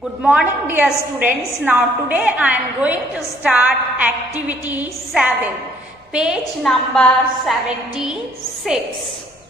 Good morning dear students. Now today I am going to start activity 7, page number 76.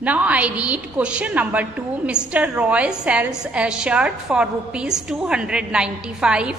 Now I read question number 2. Mr. Roy sells a shirt for rupees 295.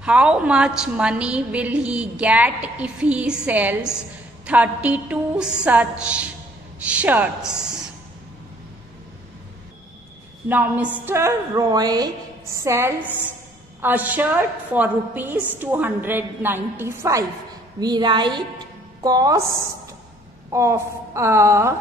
How much money will he get if he sells 32 such shirts? Now Mr. Roy sells a shirt for rupees 295. We write cost of a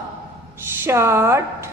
shirt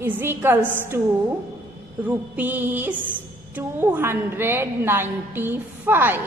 is equals to rupees 295.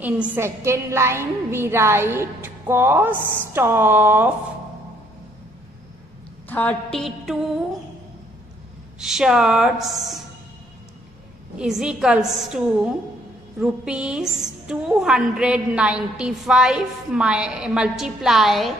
In second line we write cost of 32 shirts is equals to rupees 295 my, multiply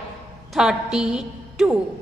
32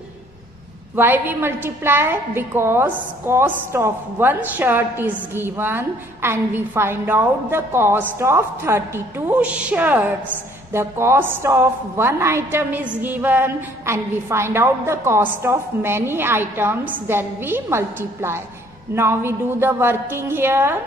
why we multiply? Because cost of one shirt is given and we find out the cost of 32 shirts the cost of one item is given and we find out the cost of many items then we multiply. Now we do the working here.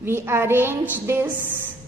We arrange this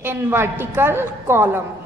in vertical column.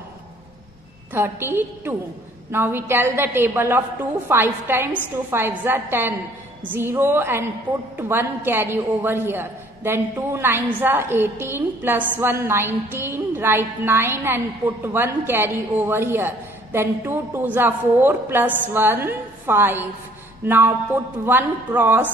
32. Now we tell the table of 2 5 times 2 5s are 10. 0 and put 1 carry over here. Then 2 9s are 18 plus 1 19. Write 9 and put 1 carry over here. Then 2 2s are 4 plus 1 5. Now put 1 cross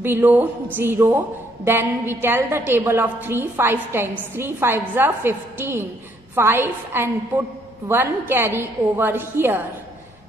below 0. Then we tell the table of 3 5 times. 3 5s are 15. 5 and put 1 carry over here.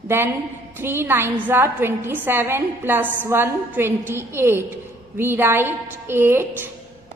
Then 3 9s are 27 plus 1 28 we write 8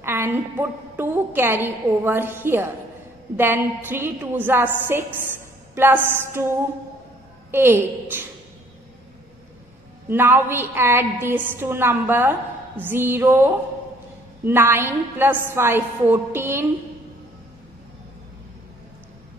and put 2 carry over here. Then 3 2s are 6 plus 2 8. Now we add these two number 0 9 plus 5 14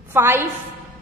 5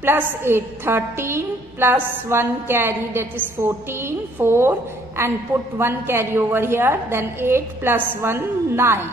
plus 8 13 plus 1 carry that is 14 4 and put 1 carry over here then 8 plus 1 9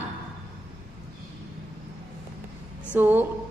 so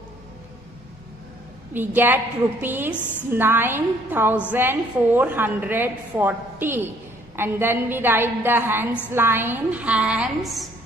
we get rupees 9440 and then we write the hands line hands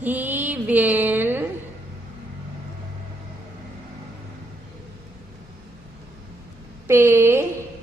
he will pay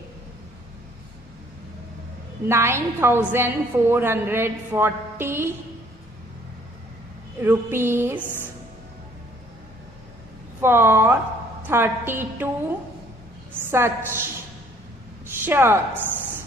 9440 rupees for 32 such shirts.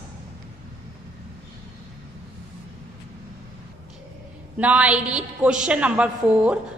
Now I read question number 4.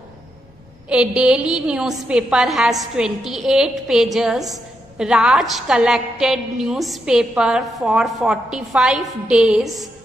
A daily newspaper has 28 pages Raj collected newspaper for 45 days.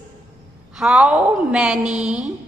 How many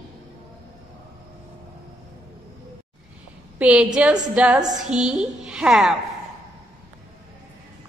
pages does he have?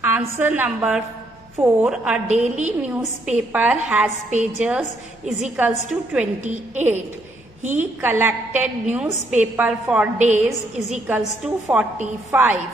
Answer number 4. A daily newspaper has pages is equals to 28. He collected newspaper for days is equals to 45.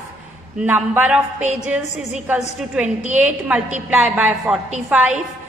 Number of pages is equals to 28 multiplied by 45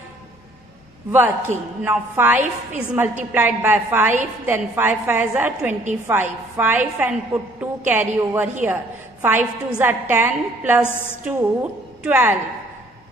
working. Now 5 is multiplied by 5 then 5 has a 25. 5 and put 2 carry over here. 5 2s are 10 plus 2 12.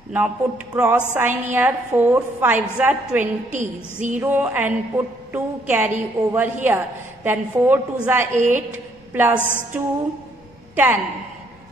Now put cross sign here 4 5s are 20. 0 and put 2 carry over here. Then 4 2s are 8 plus 2 10.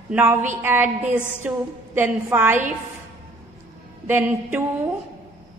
Now we add these two, then 5, then 2,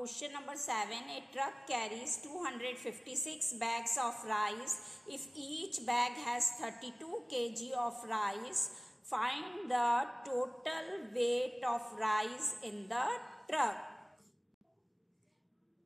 question number 7. A truck carries 256 bags of rice. If each bag has 32 kg of rice, find the total weight of rice in the truck.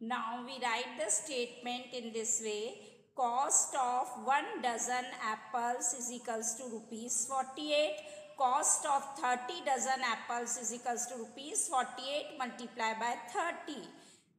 Now we write the statement in this way. Cost of 1 dozen apples is equals to rupees 48. Cost of 30 dozen apples is equals to rupees 48 multiplied by 30.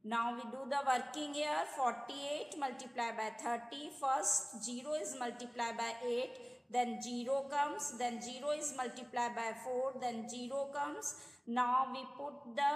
Now we do the working here. 48 multiplied by 30. First 0 is multiplied by 8. Then 0 comes. Then 0 is multiplied by 4. Then 0 comes. Now we put the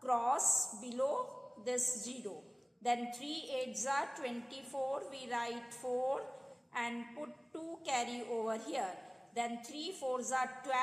cross below this 0. Then 3 8s are 24. We write 4 and put 2 carry over here. Then 3 4s are 12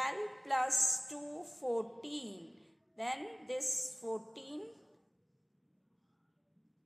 plus 2 14. Then this 14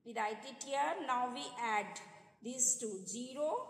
we write it here. Now we add these two. 0.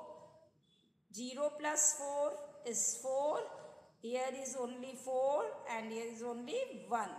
0 plus 4 is 4. Here is only 4 and here is only 1.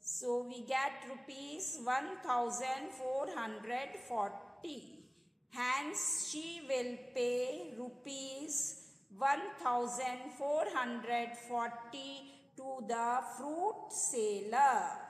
So we get rupees 1440. Hence she will pay rupees 1440 to the fruit seller.